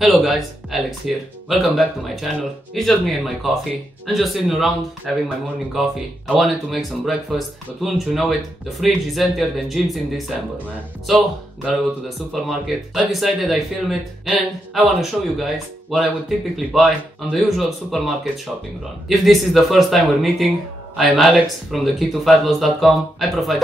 Hello guys, Alex here. Welcome back to my channel. It's just me and my coffee. I'm just sitting around having my morning coffee. I wanted to make some breakfast, but wouldn't you know it, the fridge is emptier than jeans in December, man. So, gotta go to the supermarket. I decided I film it and I wanna show you guys what I would typically buy on the usual supermarket shopping run. If this is the first time we're meeting, I am Alex from the key2fatloss.com. I provide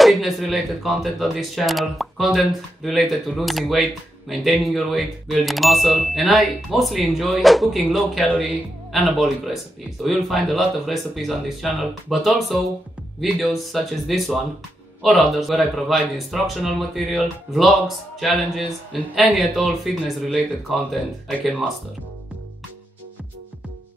fitness related content on this channel, content related to losing weight, maintaining your weight, building muscle, and I mostly enjoy cooking low calorie anabolic recipes. So you'll find a lot of recipes on this channel, but also videos such as this one or others where I provide instructional material, vlogs, challenges, and any at all fitness related content I can master.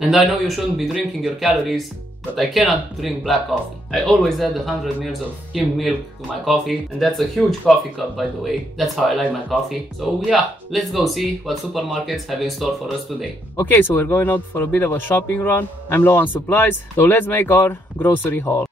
And I know you shouldn't be drinking your calories but I cannot drink black coffee. I always add 100 ml of skim milk to my coffee and that's a huge coffee cup by the way. That's how I like my coffee. So yeah, let's go see what supermarkets have in store for us today. Okay, so we're going out for a bit of a shopping run. I'm low on supplies, so let's make our grocery haul.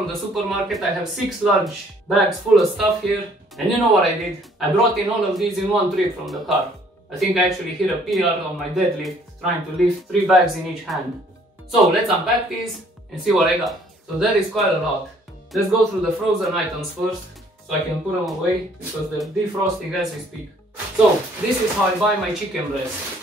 From the supermarket. I have six large bags full of stuff here. And you know what I did? I brought in all of these in one trip from the car. I think I actually hit a PR on my deadlift trying to lift three bags in each hand. So let's unpack these and see what I got. So that is quite a lot. Let's go through the frozen items first so I can put them away because they're defrosting as we speak. So this is how I buy my chicken breast.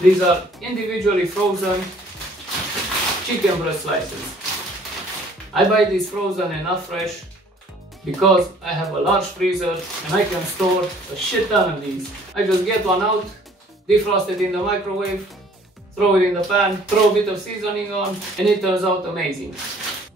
These are individually frozen chicken breast slices. I buy these frozen and not fresh because I have a large freezer and I can store a shit ton of these. I just get one out, defrost it in the microwave, throw it in the pan, throw a bit of seasoning on, and it turns out amazing.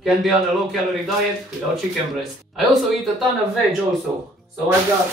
Can be on a low calorie diet without chicken breast. I also eat a ton of veg also. So I got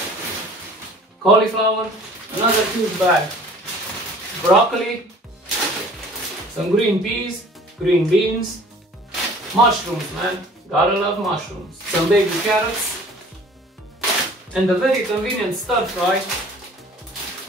cauliflower, another huge bag, broccoli, some green peas, green beans, mushrooms, man. Gotta love mushrooms. Some baby carrots, and a very convenient stir fry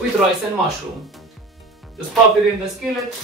with rice and mushroom. Just pop it in the skillet,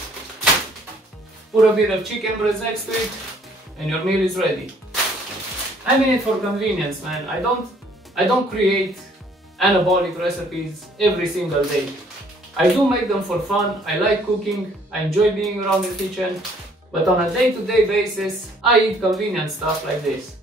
put a bit of chicken breast next to it, and your meal is ready. I'm in it for convenience, man. I don't, I don't create anabolic recipes every single day. I do make them for fun, I like cooking, I enjoy being around the kitchen, but on a day-to-day -day basis, I eat convenient stuff like this.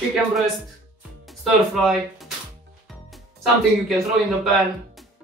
Chicken breast, stir fry, something you can throw in the pan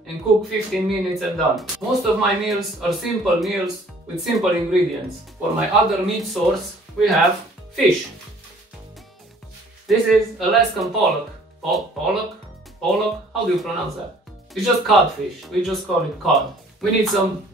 and cook 15 minutes and done. Most of my meals are simple meals with simple ingredients. For my other meat source, we have fish. This is Alaskan pollock. pollock? Pollock? How do you pronounce that? It's just codfish. We just call it cod. We need some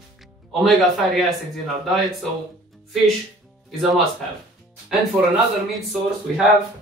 omega fatty acids in our diet, so fish is a must-have. And for another meat source, we have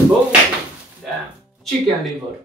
Boom! Damn. Chicken liver.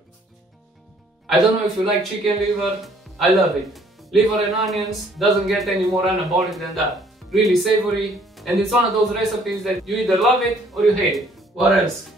I don't know if you like chicken liver, I love it. Liver and onions doesn't get any more anabolic than that. Really savory, and it's one of those recipes that you either love it or you hate it. What else?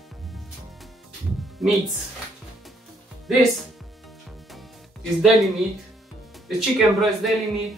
Meats. This is deli meat, the chicken breast deli meat.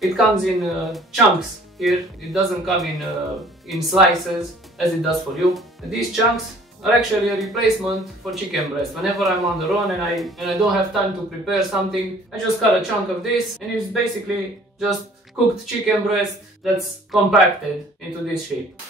It comes in uh, chunks here, it doesn't come in, uh, in slices as it does for you. And these chunks are actually a replacement for chicken breast. Whenever I'm on the run and I, and I don't have time to prepare something, I just cut a chunk of this and it's basically just cooked chicken breast that's compacted into this shape.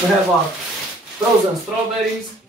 We have our frozen strawberries,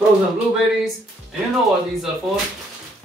frozen blueberries, and you know what these are for?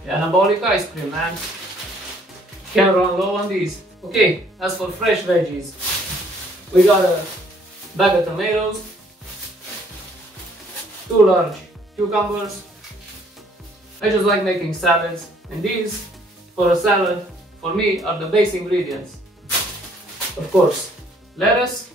The anabolic ice cream, man. Can't run low on these. Okay, as for fresh veggies, we got a bag of tomatoes, two large cucumbers. I just like making salads and these for a salad for me are the base ingredients. Of course, lettuce,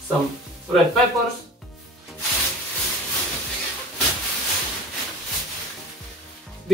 some red peppers,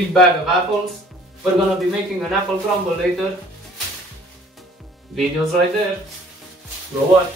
big bag of apples. We're gonna be making an apple crumble later. Videos right there. Go watch.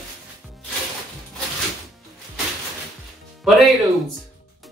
Potatoes.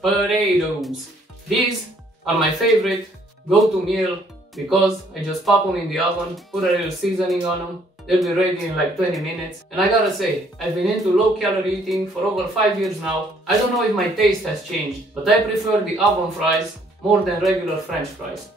Potatoes. These are my favorite go-to meal because I just pop them in the oven, put a little seasoning on them, they'll be ready in like 20 minutes. And I gotta say, I've been into low calorie eating for over 5 years now. I don't know if my taste has changed, but I prefer the oven fries more than regular french fries.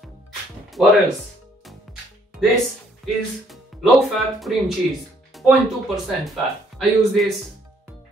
What else? This is low fat cream cheese, 0.2% fat. I use this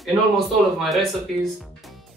in almost all of my recipes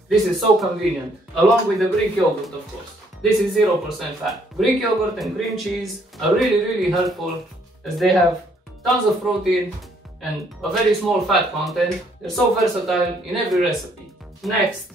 this is so convenient, along with the Greek yogurt of course. This is 0% fat. Greek yogurt and cream cheese are really really helpful as they have tons of protein and a very small fat content. They're so versatile in every recipe. Next,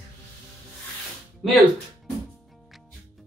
milk.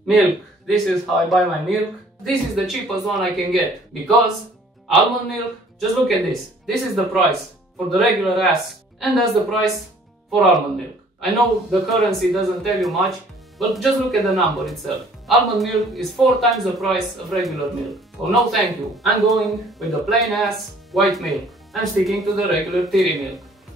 Milk. This is how I buy my milk. This is the cheapest one I can get because almond milk, just look at this. This is the price for the regular ass and that's the price for almond milk. I know the currency doesn't tell you much, but just look at the number itself. Almond milk is 4 times the price of regular milk. So no thank you. I'm going with the plain ass white milk. I'm sticking to the regular tiri milk.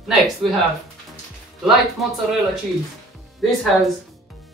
Next we have light mozzarella cheese. This has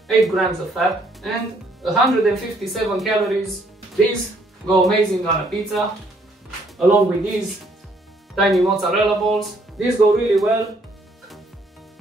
8 grams of fat and 157 calories. These go amazing on a pizza along with these tiny mozzarella balls. These go really well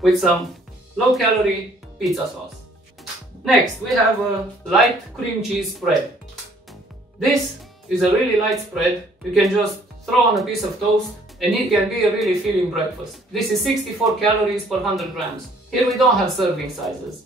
with some low calorie pizza sauce. Next, we have a light cream cheese spread. This is a really light spread. You can just throw on a piece of toast and it can be a really filling breakfast. This is 64 calories per 100 grams. Here we don't have serving sizes.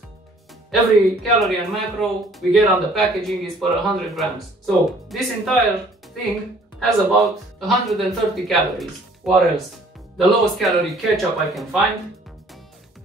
Every calorie and macro we get on the packaging is per 100 grams. So this entire thing has about 130 calories. What else? The lowest calorie ketchup I can find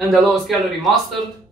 and the lowest calorie mustard.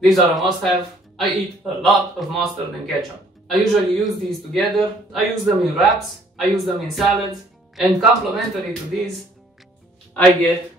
These are a must have. I eat a lot of mustard and ketchup. I usually use these together. I use them in wraps, I use them in salads, and complementary to these, I get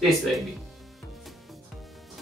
this baby.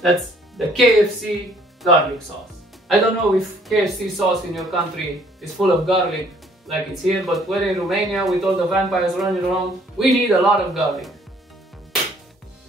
That's the KFC garlic sauce. I don't know if KFC sauce in your country is full of garlic like it's here, but we're in Romania with all the vampires running around. We need a lot of garlic.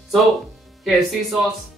So KFC sauce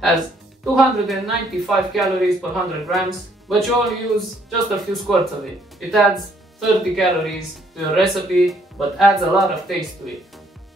has 295 calories per 100 grams, but you only use just a few squirts of it. It adds 30 calories to your recipe, but adds a lot of taste to it.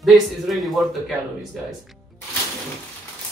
This is really worth the calories, guys.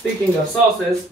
Speaking of sauces,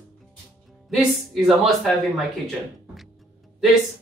this is a must-have in my kitchen. This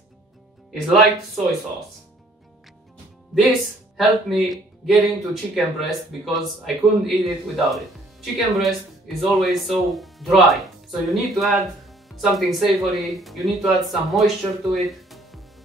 is light soy sauce. This helped me get into chicken breast because I couldn't eat it without it. Chicken breast is always so dry, so you need to add something savory, you need to add some moisture to it,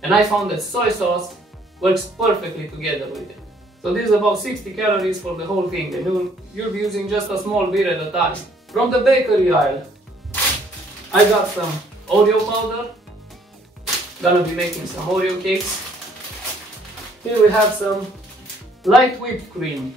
and I found that soy sauce works perfectly together with it. So this is about 60 calories for the whole thing, and you'll, you'll be using just a small bit at a time. From the bakery aisle, I got some Oreo powder, gonna be making some Oreo cakes. Here we have some light whipped cream.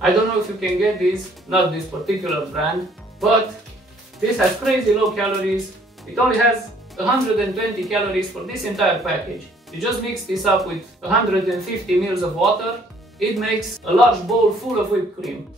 I don't know if you can get this, not this particular brand, but this has crazy low calories. It only has 120 calories for this entire package. You just mix this up with 150 ml of water, it makes a large bowl full of whipped cream.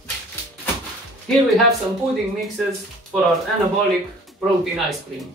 Here we have some pudding mixes for our anabolic protein ice cream.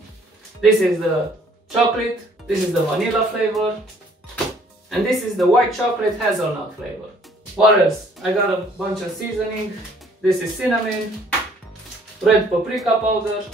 This is the chocolate, this is the vanilla flavor, and this is the white chocolate hazelnut flavor. What else? I got a bunch of seasoning. This is cinnamon, red paprika powder.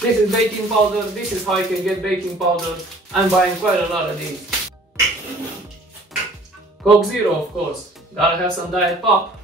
This is baking powder. This is how I can get baking powder. I'm buying quite a lot of these. Coke Zero, of course. Gotta have some Diet Pop.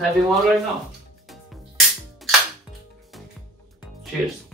Having one right now. Cheers.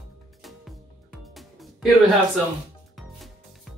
Here we have some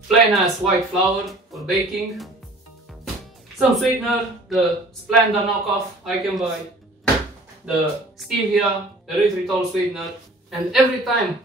plain ass white flour for baking. Some sweetener, the Splenda knockoff I can buy. The stevia, the erythritol sweetener. And every time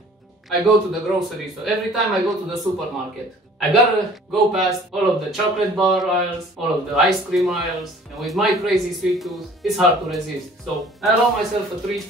I go to the grocery store, every time I go to the supermarket, I gotta go past all of the chocolate bar aisles, all of the ice cream aisles, and with my crazy sweet tooth, it's hard to resist. So I allow myself a treat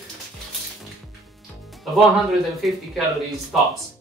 of 150 calories tops.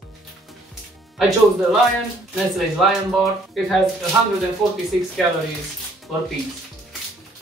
I chose the Lion, Nestle's Lion Bar. It has 146 calories per piece.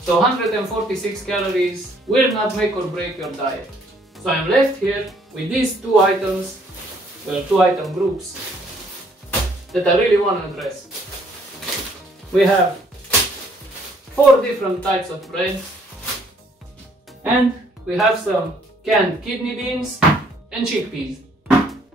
So 146 calories will not make or break your diet. So I'm left here with these two items, well, two item groups that I really want to address. We have four different types of bread and we have some canned kidney beans and chickpeas.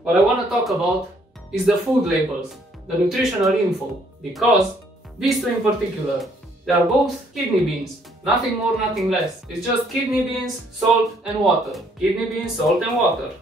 What I want to talk about is the food labels, the nutritional info, because these two in particular, they are both kidney beans, nothing more, nothing less. It's just kidney beans, salt and water. Kidney beans, salt and water.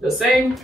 The same,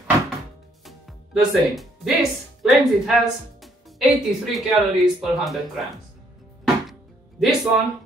the same. This claims it has 83 calories per 100 grams. This one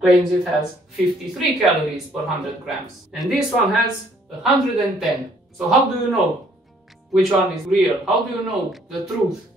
claims it has 53 calories per 100 grams. And this one has 110. So how do you know which one is real? How do you know the truth?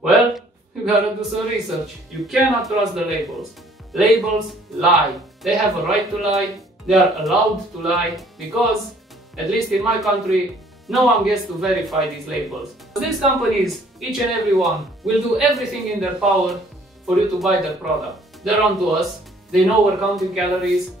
Well, you gotta do some research. You cannot trust the labels. Labels lie. They have a right to lie. They are allowed to lie because, at least in my country, no one gets to verify these labels. These companies, each and every one, will do everything in their power for you to buy their product. They're on to us. They know we're counting calories.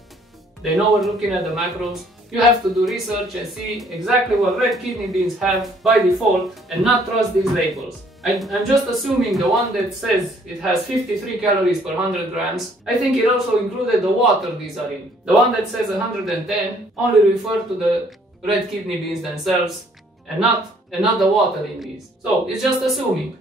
They know we're looking at the macros you have to do research and see exactly what red kidney beans have by default and not trust these labels. I'm just assuming the one that says it has 53 calories per 100 grams, I think it also included the water these are in. The one that says 110 only refer to the red kidney beans themselves and not, and not the water in these. So it's just assuming.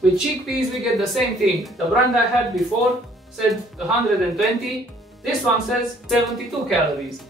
With chickpeas we get the same thing. The brand I had before said 120 this one says 72 calories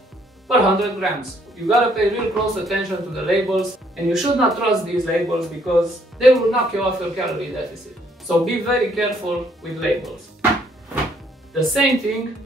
per 100 grams. You gotta pay real close attention to the labels and you should not trust these labels because they will knock you off your calorie deficit. So be very careful with labels. The same thing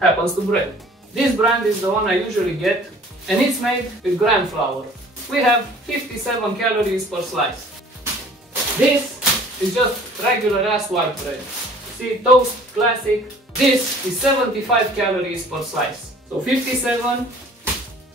happens to bread. This brand is the one I usually get and it's made with gram flour. We have 57 calories per slice. This is just regular ass white bread. See, toast, classic, this is 75 calories per slice. So 57,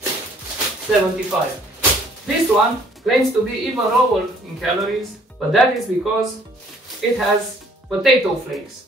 75. This one claims to be even lower in calories, but that is because it has potato flakes.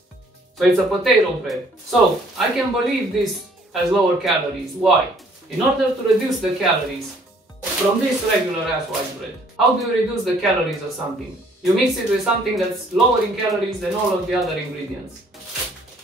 So it's a potato bread. So I can believe this has lower calories. Why? In order to reduce the calories from this regular ass white bread, how do you reduce the calories of something? You mix it with something that's lower in calories than all of the other ingredients.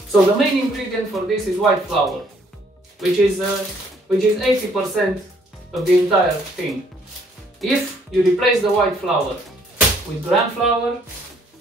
So the main ingredient for this is white flour, which is uh, which is 80% of the entire thing. If you replace the white flour with gram flour,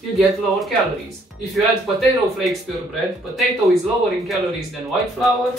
you get lower calories. If you add potato flakes to your bread, potato is lower in calories than white flour,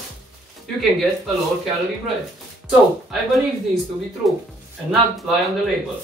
you can get a lower calorie bread. So, I believe these to be true and not lie on the label.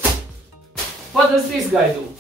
What does this guy do?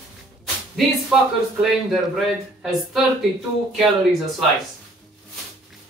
These fuckers claim their bread has 32 calories a slice.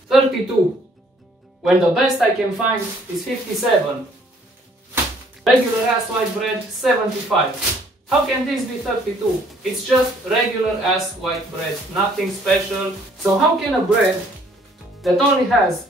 32. When the best I can find is 57. Regular ass white bread, 75. How can this be 32? It's just regular ass white bread, nothing special. So how can a bread that only has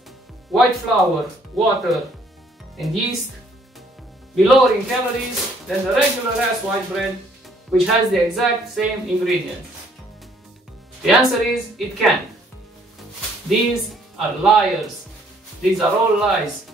white flour, water and yeast be lower in calories than the regular ass white bread which has the exact same ingredients? The answer is it can't. These are liars. These are all lies.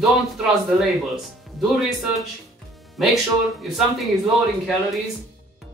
Don't trust the labels. Do research. Make sure if something is lower in calories,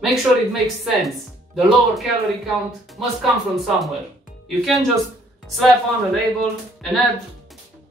make sure it makes sense. The lower calorie count must come from somewhere. You can't just slap on a label and add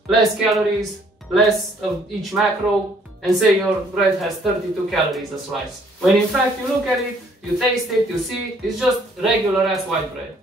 less calories, less of each macro and say your bread has 32 calories a slice. When in fact you look at it, you taste it, you see, it's just regular ass white bread.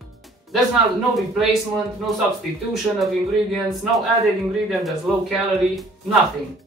There's not, no replacement, no substitution of ingredients, no added ingredient that's low calorie, nothing.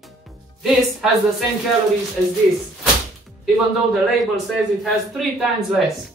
This has the same calories as this, even though the label says it has three times less.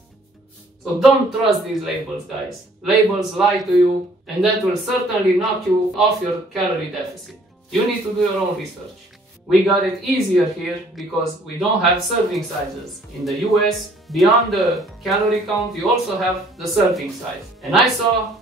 So don't trust these labels, guys. Labels lie to you, and that will certainly knock you off your calorie deficit. You need to do your own research. We got it easier here because we don't have serving sizes. In the US, beyond the calorie count, you also have the serving size. And I saw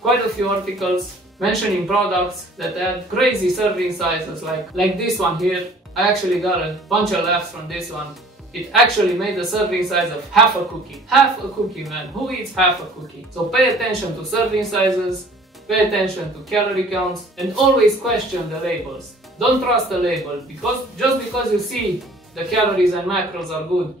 quite a few articles mentioning products that had crazy serving sizes like, like this one here. I actually got a bunch of laughs from this one. It actually made the serving size of half a cookie. Half a cookie, man. Who eats half a cookie? So pay attention to serving sizes, pay attention to calorie counts, and always question the labels. Don't trust the label because just because you see the calories and macros are good,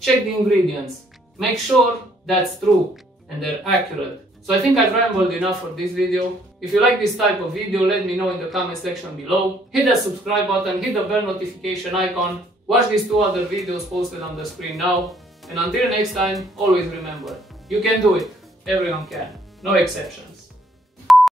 check the ingredients. Make sure that's true and they're accurate. So I think I've rambled enough for this video. If you like this type of video, let me know in the comment section below. Hit the subscribe button, hit the bell notification icon. Watch these two other videos posted on the screen now. And until next time, always remember, you can do it. Everyone can. No exceptions.